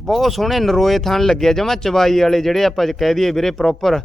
ਬਹੁਤ ਸੋਹਣੇ ਨਰੋਏ ਥਣ ਲੱਗਿਆ, ਜਮਾ ਚਵਾਈ ਵਾਲੇ ਜਿਹੜੇ ਆਪਾਂ ਕਹਿ ਦਈਏ ਵੀਰੇ ਪ੍ਰੋਪਰ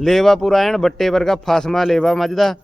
ਲੇਵਾ ਪੂਰਾ ਐਨ ਬੱਟੇ ਵਰਗਾ ਫਾਸਮਾ ਲੇਵਾ ਮੱਝ ਦਾ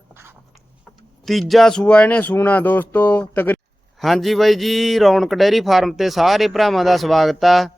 ਤੀਜਾ ਸੂਆ ਇਹਨੇ ਸੂਣਾ ਦੋਸਤੋ, ਤਕਰੀ ਹਾਂਜੀ ਬਾਈ ਜੀ, ਰੌਣਕ ਡੈਰੀ ਫਾਰਮ ਤੇ ਸਾਰੇ ਭਰਾਵਾਂ ਦਾ ਸਵਾਗਤ ਆ।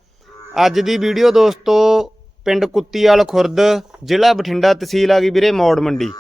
ਅੱਜ ਦੀ ਵੀਡੀਓ ਦੋਸਤੋ, ਪਿੰਡ ਕੁੱਤੀਵਾਲ ਖੁਰਦ, ਜ਼ਿਲ੍ਹਾ ਬਠਿੰਡਾ ਤਹਿਸੀਲ ਆ ਗਈ ਵੀਰੇ ਮੌੜ ਮੰਡੀ।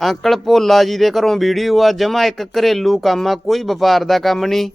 ਅੰਕਲ ਭੋਲਾ ਜੀ ਦੇ ਘਰੋਂ ਵੀਡੀਓ ਆ, ਜਮਾ ਇੱਕ ਘਰੇਲੂ ਕੰਮ ਆ, ਕੋਈ ਵਪਾਰ ਦਾ ਕੰਮ ਨਹੀਂ।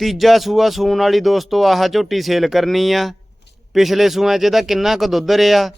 ਤੀਜਾ ਸੂਆ ਸੂਣ ਵਾਲੀ ਦੋਸਤੋ ਆਹ ਝੋਟੀ ਸੇਲ ਕਰਨੀ ਆ। ਪਿਛਲੇ ਸੂਆਂ 'ਚ ਇਹਦਾ ਕਿੰਨਾ ਕੁ ਦੁੱਧ ਰਿਹਾ?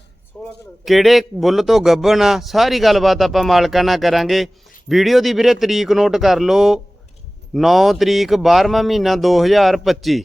ਕਿਹੜੇ ਬੁੱਲ ਤੋਂ ਗੱਭਣ ਆ? ਸਾਰੀ ਗੱਲਬਾਤ ਆਪਾਂ ਮਾਲਕਾਂ ਨਾਲ ਕਰਾਂਗੇ। ਵੀਡੀਓ ਦੀ ਵੀਰੇ ਤਰੀਕ ਨੋਟ ਕਰ ਲਓ। 9 ਤਰੀਕ 12ਵਾਂ ਮਹੀਨਾ 2025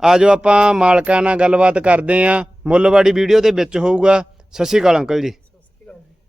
ਆਜੋ ਆਪਾਂ ਮਾਲਕਾਂ ਨਾਲ ਗੱਲਬਾਤ ਕਰਦੇ ਆਂ। ਮੁੱਲਵਾੜੀ ਵੀਡੀਓ ਦੇ ਵਿੱਚ ਹੋਊਗਾ। ਸਤਿ ਸ਼੍ਰੀ ਅਕਾਲ ਅੰਕਲ ਜੀ।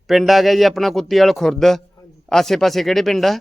ਪਿੰਡ ਆ ਗਿਆ ਜੀ ਆਪਣਾ ਕੁੱਤੀਵਾਲ ਖੁਰਦ। ਆਸੇ-ਪਾਸੇ ਕਿਹੜੇ ਪਿੰਡ ਆ?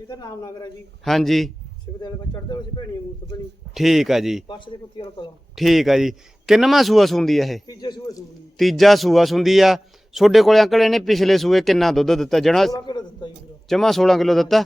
ਇਹਦਾ ਨਾਮ ਨਗਰ ਹੈ ਜੀ। ਹਾਂਜੀ। ਸਿਵਦੇਲ ਵਿੱਚ ਚੜਦੇ ਵਿੱਚ ਭੈਣੀ ਮੂਤ ਬਣੀ। ਠੀਕ ਆ ਜੀ। ਪਾਸੇ ਦੇ ਕੁੱਤੀ ਵਾਲਾ ਕਲਾ ਠੀਕ ਆ ਜੀ। ਕਿੰਨਵਾਂ ਸੂਆ ਸੁੰਦੀ ਆ ਇਹ? ਤੀਜੇ ਸੂਏ ਸੂਈ ਤੀਜਾ ਸੂਆ ਸੁੰਦੀ ਆ। ਤੁਹਾਡੇ ਕੋਲੇ ਅੰਕਲ ਇਹਨੇ ਪਿਛਲੇ ਸੂਏ ਕਿੰਨਾ ਦੁੱਧ ਦਿੱਤਾ? ਜਣਾ 16 ਕਿਲੋ ਦਿੱਤਾ ਜੀ ਪੂਰਾ ਜਮਾ 16 ਕਿਲੋ ਦਿੱਤਾ?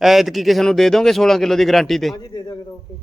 ਐਤਕੀ ਕਿਸੇ ਨੂੰ ਦੇ ਦੋਗੇ 16 ਕਿਲੋ ਦੀ ਗਾਰੰਟੀ ਤੇ? ਹਾਂਜੀ ਦੇ ਦਾਂਗੇ ਤਾਂ ਓਕੇ।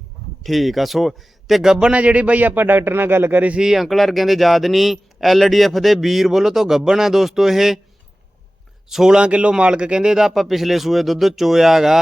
ਠੀਕ ਆ ਸੋ ਤੇ ਗੱਬਣ ਆ ਜਿਹੜੀ ਬਾਈ ਆਪਾਂ ਡਾਕਟਰ ਨਾਲ ਗੱਲ ਕਰੀ ਸੀ ਅੰਕਲ ਵਰਗਿਆਂ ਦੇ ਯਾਦ ਨਹੀਂ ਐਲਡੀਐਫ ਦੇ ਵੀਰ ਬੋਲੋ ਤੋਂ ਗੱਬਣ ਆ ਦੋਸਤੋ ਇਹ। 16 ਕਿਲੋ ਮਾਲਕ ਕਹਿੰਦੇ ਇਹਦਾ ਆਪਾਂ ਪਿਛਲੇ ਸੂਏ ਦੁੱਧ ਚੋਇਆਗਾ।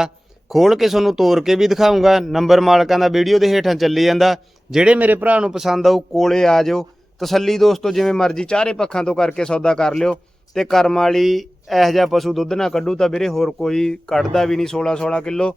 ਖੋਲ ਕੇ ਤੁਹਾਨੂੰ ਤੋੜ ਕੇ ਵੀ ਦਿਖਾਉਂਗਾ। ਨੰਬਰ ਮਾਲਕਾਂ ਦਾ ਵੀਡੀਓ ਦੇ ਹੇਠਾਂ ਚੱਲੀ ਜਾਂਦਾ। ਜਿਹੜੇ ਮੇਰੇ ਭਰਾ ਨੂੰ ਪਸੰਦ ਆਊ, ਕੋਲੇ ਆ ਜਾਓ। ਤਸੱਲੀ ਦੋਸਤੋ, ਜਿਵੇਂ ਮਰਜ਼ੀ ਚਾਰੇ ਪੱਖਾਂ ਤੋਂ ਕਰਕੇ ਸੌਦਾ ਕਰ ਲਿਓ। ਤੇ ਕਰਮ ਵਾਲੀ ਇਹੋ ਜਿਹਾ ਪਸ਼ੂ ਦੁੱਧ ਨਾ ਕੱਢੂ ਤਾਂ ਵੀਰੇ ਹੋਰ ਕੋਈ ਕੱਢਦਾ ਵੀ ਨਹੀਂ 16 16 ਕਿਲੋ।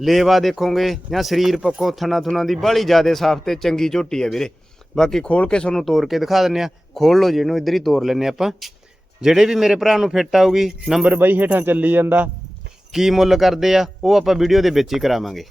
ਲੇਵਾ ਦੇਖੋਗੇ ਜਾਂ ਸਰੀਰ ਪੱਖੋਂ ਥਣਾ ਥੁਣਾ ਦੀ ਬਾਹਲੀ ਜ਼ਿਆਦਾ ਸਾਫ਼ ਤੇ ਚੰਗੀ ਝੋਟੀ ਆ ਵੀਰੇ। ਬਾਕੀ ਖੋਲ ਕੇ ਤੁਹਾਨੂੰ ਤੋੜ ਕੇ ਦਿਖਾ ਦਿੰਨੇ ਆ। ਖੋਲ ਲਓ ਜਿਹਨੂੰ ਇੱਧਰ ਹੀ ਤੋੜ ਲੈਨੇ ਆਪਾਂ। ਜਿਹੜੇ ਵੀ ਮੇਰੇ ਭਰਾ ਨੂੰ ਫਿੱਟ ਆਊਗੀ, ਨੰਬਰ ਬਾਈ ਹੇਠਾਂ ਚੱਲੀ ਜਾਂਦਾ। ਕੀ ਮੁੱਲ ਕਰਦੇ ਆ, ਉਹ ਆਪਾਂ ਵੀਡੀਓ ਦੇ ਵਿੱਚ ਹੀ ਕਰਾਵਾਂਗੇ।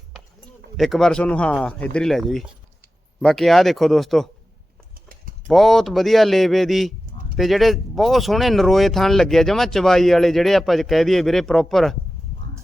ਇੱਕ ਵਾਰ ਤੁਹਾਨੂੰ ਹਾਂ, ਇੱਧਰ ਹੀ ਲੈ ਜਾਓ ਜੀ। ਬਾਕੀ ਆਹ ਦੇਖੋ ਦੋਸਤੋ, ਬਹੁਤ ਵਧੀਆ ਲੇਵੇ ਦੀ ਤੇ ਜਿਹੜੇ ਬਹੁਤ ਸੋਹਣੇ ਨਰੋਏ ਥਣ ਲੱਗਿਆ ਜਮਾ ਚਵਾਈ ਵਾਲੇ ਜਿਹੜੇ ਆਪਾਂ ਕਹਿ ਦਈਏ ਵੀਰੇ ਪ੍ਰੋਪਰ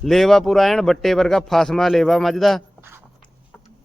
ਲੇਵਾ ਪੂਰਾ ਐਨ ਬੱਟੇ ਵਰਗਾ ਫਾਸਮਾ ਲੇਵਾ ਮੱਝ ਦਾ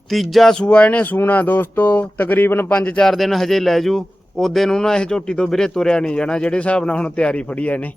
ਤੀਜਾ ਸੂਆ ਇਹਨੇ ਸੂਣਾ ਦੋਸਤੋ, ਤਕਰੀਬਨ 5-4 ਦਿਨ ਹਜੇ ਲੈ ਜੂ। ਉਹਦੇ ਨੂੰ ਨਾ ਇਹ ਝੋਟੀ ਤੋਂ ਵੀਰੇ ਤੁਰਿਆ ਨਹੀਂ ਜਾਣਾ, ਜਿਹੜੇ ਹਿਸਾਬ ਨਾਲ ਹੁਣ ਤਿਆਰੀ ਫੜੀ ਐ ਇਹਨੇ।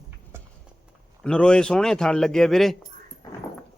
ਨਰੋਏ ਸੋਹਣੇ ਥਣ ਲੱਗੇ ਵੀਰੇ।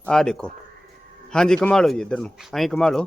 ਆਹ ਦੇਖੋ। ਹਾਂਜੀ ਘੁਮਾ ਲਓ ਜੀ ਇੱਧਰ ਨੂੰ। ਐਂ ਘੁਮਾ ਲਓ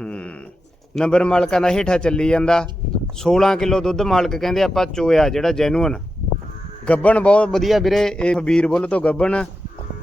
ਹੂੰ। ਨੰਬਰ ਮਾਲਕਾਂ ਦਾ ਹੇਠਾਂ ਚੱਲੀ ਜਾਂਦਾ। 16 ਕਿਲੋ ਦੁੱਧ ਮਾਲਕ ਕਹਿੰਦੇ ਆਪਾਂ ਚੋਇਆ, ਜਿਹੜਾ ਜੈਨੂਅਨ ਗੱਬਣ ਬਹੁਤ ਵਧੀਆ ਵੀਰੇ, ਇਹ ਵੀਰ ਬੁੱਲ ਤੋਂ ਗੱਬਣ।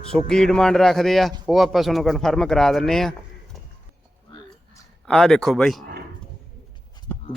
ਸੋ ਕੀ ਡਿਮਾਂਡ ਰੱਖਦੇ ਆ, ਉਹ ਆਪਾਂ ਤੁਹਾਨੂੰ ਕਨਫਰਮ ਕਰਾ ਦਿੰਨੇ ਆ। ਆਹ ਦੇਖੋ ਬਾਈ।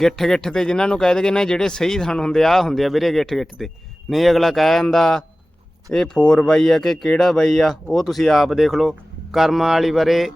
ਗਿੱਠ ਗਿੱਠ ਤੇ ਜਿਨ੍ਹਾਂ ਨੂੰ ਕਹਿ ਦਗੇ ਨਾ ਜਿਹੜੇ ਸਹੀ ਥਣ ਹੁੰਦੇ ਆ ਹੁੰਦੇ ਆ ਵੀਰੇ ਗਿੱਠ ਗਿੱਠ ਤੇ। ਨਹੀਂ ਅਗਲਾ ਕਹਿ ਜਾਂਦਾ ਇਹ 4 ਬਾਈ ਆ ਕਿ ਕਿਹੜਾ ਬਾਈ ਆ? ਉਹ ਤੁਸੀਂ ਆਪ ਦੇਖ ਲਓ। ਕਰਮਾਂ ਵਾਲੀ ਬਾਰੇ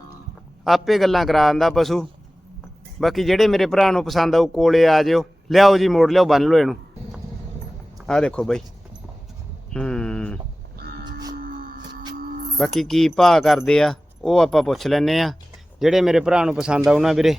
ਆਪੇ ਗੱਲਾਂ ਕਰਾ ਦਿੰਦਾ ਪਸ਼ੂ। ਬਾਕੀ ਜਿਹੜੇ ਮੇਰੇ ਭਰਾ ਨੂੰ ਪਸੰਦ ਆਊ, ਕੋਲੇ ਆ ਜਿਓ। ਲਿਆਓ ਜੀ ਮੋੜ, ਲਿਆਓ, ਬੰਨ ਲਓ ਇਹਨੂੰ। ਆਹ ਦੇਖੋ ਬਾਈ। ਹੂੰ। ਬਾਕੀ ਕੀ ਭਾਅ ਕਰਦੇ ਆ, ਉਹ ਆਪਾਂ ਪੁੱਛ ਲੈਨੇ ਆ। ਜਿਹੜੇ ਮੇਰੇ ਭਰਾ ਨੂੰ ਪਸੰਦ ਆਉ ਨਾ ਵੀਰੇ,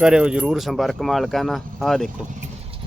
ਕਰਿਓ ਜਰੂਰ ਸੰਪਰਕ ਮਾਲਕਾਂ ਨਾਲ। ਆਹ ਦੇਖੋ।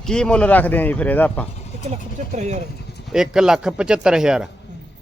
ਕੀ ਮੁੱਲ ਰੱਖਦੇ ਆ ਜੀ ਫਿਰ ਇਹਦਾ ਆਪਾਂ? 175000 1 ਲੱਖ 75000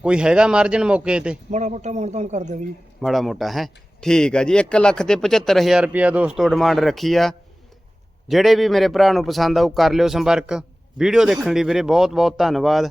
ਕੋਈ ਹੈਗਾ ਮਾਰਜਨ ਮੌਕੇ ਤੇ? ਮਾੜਾ ਮੋਟਾ ਮਾਨਤਾਨ ਕਰ ਦੇ ਵੀ। ਮਾੜਾ ਮੋਟਾ ਹੈ? ਠੀਕ ਆ ਜੀ 1 ਲੱਖ ਤੇ 75000 ਰੁਪਿਆ ਦੋਸਤੋ ਡਿਮਾਂਡ ਰੱਖੀ ਆ। ਜਿਹੜੇ ਵੀ ਮੇਰੇ ਭਰਾ ਨੂੰ ਪਸੰਦ ਆਊ ਕਰ ਲਿਓ ਸੰਪਰਕ। ਵੀਡੀਓ ਦੇਖਣ ਲਈ ਵੀਰੇ ਬਹੁਤ ਬਹੁਤ ਧੰਨਵਾਦ।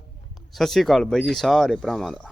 ਸਤਿ ਸ਼੍ਰੀ ਅਕਾਲ ਬਾਈ ਜੀ ਸਾਰੇ ਭਰਾਵਾਂ ਦਾ।